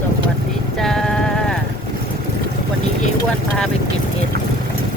สวัสดีจ้า วันนี้ยายอ้วนพาไปเก็บเห็ด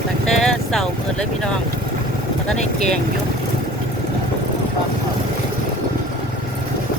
ตั้งแต่เสาร์มืดเลยพี่น้องแล้วก็ในแกงอยู่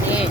นี่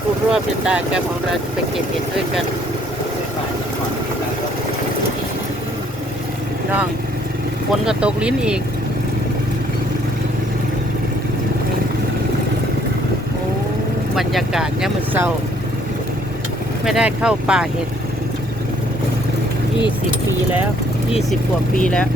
ผู้ร่วมเป็นตาแกของเราจะไปเก็บเห็ดด้วยกันน้องฝนก็ตกลิ้นอีกโอ้บรรยากาศเนี่ยมันเศร้า ไม่ได้เข้าป่าเห็ดยี่สิบปีแล้วยี่สิบกว่าปีแล้ว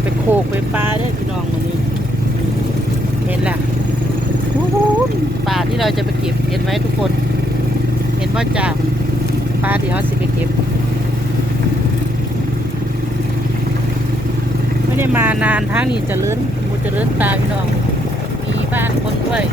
ไปโคกไปปลาเด้พี่น้องวันนี้ เห็นละโอ้โหป่าที่เราจะไปเก็บเห็นไหมทุกคน เห็นว่าจากปลาที่เขาสิไปเก็บ ไม่ได้มานานทางนี้เจะเลื่อนมูเจะเลื่อนตาพี่น้อง มีบ้านคนด้วย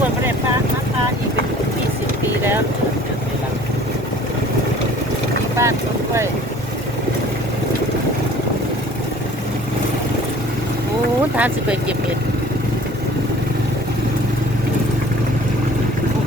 วันไม่ได้ปลามาปลาอีกเป็นยี่สิบปีแล้วบ้านคนด้วยโอ้ทานสิไปเก็บเห็ด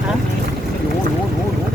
ฮะหนูหนูหนูหนู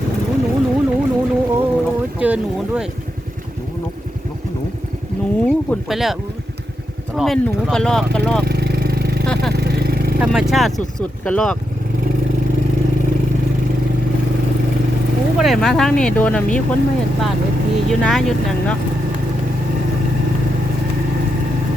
หนูหนูหนูหนูหนูหนูโอ้เจอหนูด้วย หนูนกนกหนู หนูหุ่นไปแล้วก็เป็นหนูกระลอกกระลอก ธรรมชาติสุดๆกระลอก อ้บ่ได้มาทางนี้โดนอะมีคนมาเห็นบ้านเวทีอยู่นะหยุดหนังเนาะ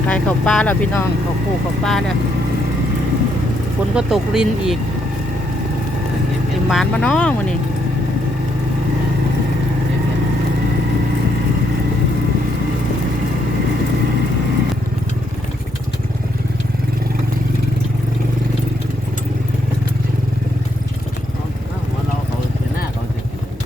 ใครเขาป้าแล้วพี่น้องเขาคู่เขาป้าเนี่ยฝนก็ตกรินอีกไอ้หมานมาน้องวันนี้ หัวเราเขาเป็นหน้าเขาจะ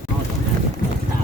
เขาตรงนั้นเต่า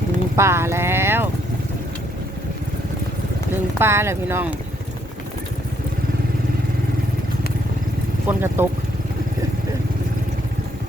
ถึง ป่าแล้วถึงป่าแล้วพี่น้องฝนก็ตก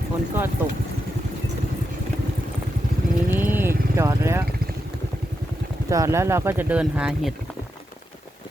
ฝนก็ตก นี่จอดแล้ว จอดแล้วเราก็จะเดินหาเห็ด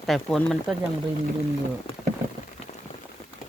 แต่ฝนมันก็ยังรินรินอยู่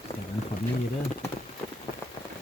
เสียงฝนนี่เด้อ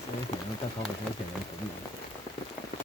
เสียงฝนต้องเขาไปใช้เสียงฝน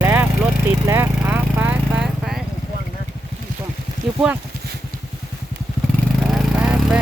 แล้วรถติดแล้วเอาไปไปไปกี่ พ่วงไปไปไป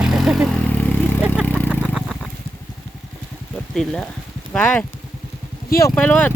รถติดแล้ว ไปขี่ออกไปรถ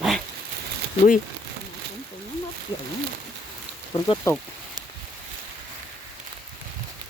ไป ลุยฝนก็ตก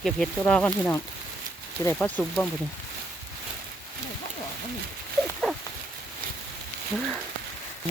เก็บเห็ดตัวรอกันพี่น้องจะได้พัดซุปบ้างพอดี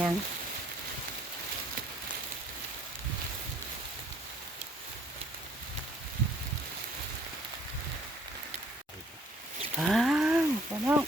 ยัง อ้าวพี่น้อง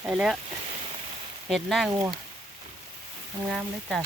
ไปแล้วเห็ดหน้างัวงามๆเลยจ้ะ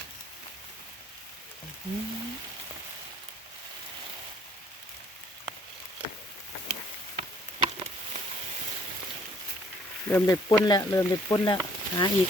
อืมเริ่มเด็ดปุ้นแล้ว เริ่มเด็ดปุ้นแล้ว หาอีก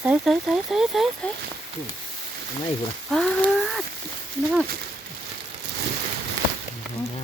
ใส่ใส่ใส่ใส่ใส่ใส่ไม่คุณปาด น้องงา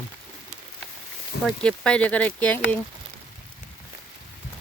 คอยเก็บไปเดี๋ยวก็ได้แกงเอง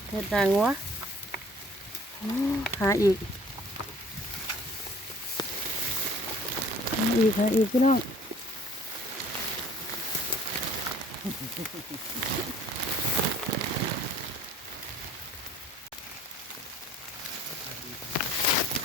เห็ดนางหัวโอ้หาอีกหาอีกหาอีกพี่น้อง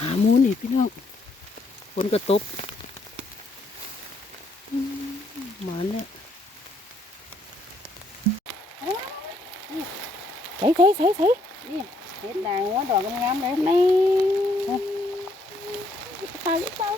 หามูนอีกพี่น้องฝนก็ตก หมานเนี่ยใส่ใส่ใส่ใส่นี่เห็ดด่างหัวดอกงามๆเลยนี่ตายตาย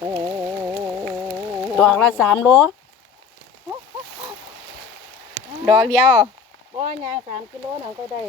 โอ้ดอกละสามโลดอกเดียวบ่ยางสามกิโลหนังก็ได้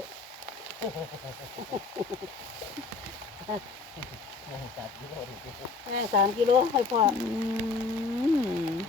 จัดที่โล ดยางสามกิโลให้พ่อ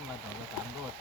มาต่อมาสามโลด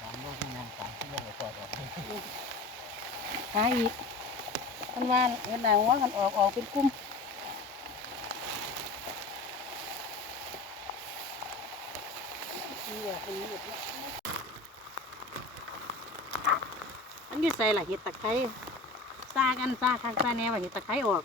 สามโลดที่ยังสามที่โลดก่อหาอีกมันว่าเห็นหนังว่ากันออกออกเป็นกลุ่มนี่แหละเป็นเห็ดเนี่ยอันนี้ใส่ละเห็ดตะไคร้ซากันซาคักซาแนวว่าเห็ดตะไคร้ออก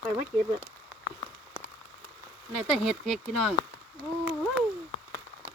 ไปว่าเก็บเลย ในแต่เห็ดเพกพี่น้องโอ้ย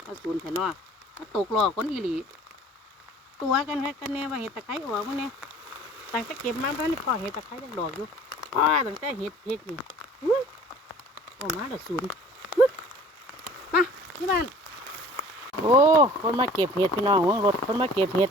มาสูนแผ่นว่ามาตกหลอกคนอีหลี ตัวกันแค่กันแน่ว่าเห็ดตะไคร้ออกมั้งเนี่ยตั้งแต่เก็บมาเพื่อนพอเห็ดตะไคร้ยังดอกอยู่พ่อตั้งแต่เห็ดเพกนี่อุ้ยออกมาแล้วศูนมาที่บ้าน โอ้ คนมาเก็บเห็ดพี่น้องรถคนมาเก็บเห็ด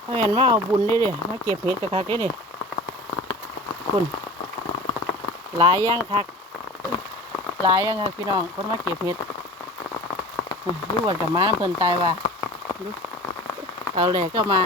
เขาเห็นว่าเอาบุญได้เลยมาเก็บเห็ดกับคักได้เลยคุณหลายย่างคัก หลายอย่างคักพี่น้องคนมาเก็บเห็ดดูวันกับม้าเพิ่นตายว่ะเอาแหละก็มา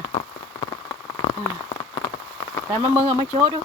แต่มาเมืองเอามาโชว์ดู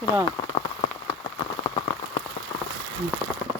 พี่น้อง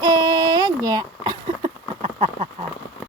เอ๊ะแหนะ